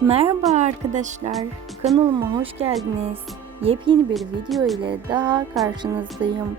Merhaba arkadaşlar, kanalıma hoş geldiniz. Yepyeni bir video ile daha karşınızdayım.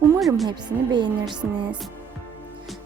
Umarım hepsini beğenirsiniz.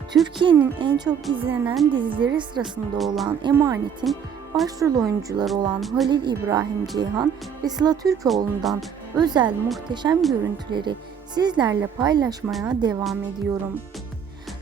Türkiye'nin en çok izlenen dizileri sırasında olan Emanet'in başrol oyuncuları olan Halil İbrahim Ceyhan ve Sıla Türkoğlu'ndan özel muhteşem görüntüleri sizlerle paylaşmaya devam ediyorum.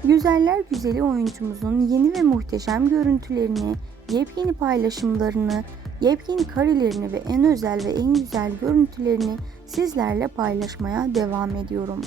Güzeller güzeli oyuncumuzun yeni ve muhteşem görüntülerini, yepyeni paylaşımlarını, yepyeni karelerini ve en özel ve en güzel görüntülerini sizlerle paylaşmaya devam ediyorum.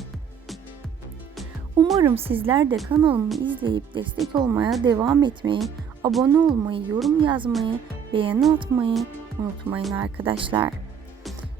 Umarım sizler de kanalımı izleyip destek olmaya devam etmeyi, abone olmayı, yorum yazmayı, beğeni atmayı unutmayın arkadaşlar.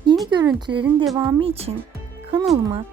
Yeni görüntülerin devamı için kanalımı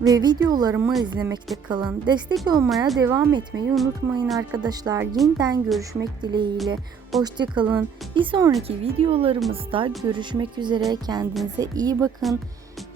ve videolarımı izlemekte kalın. Destek olmaya devam etmeyi unutmayın arkadaşlar. Yeniden görüşmek dileğiyle. Hoşçakalın. Bir sonraki videolarımızda görüşmek üzere. Kendinize iyi bakın.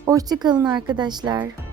Hoşçakalın arkadaşlar.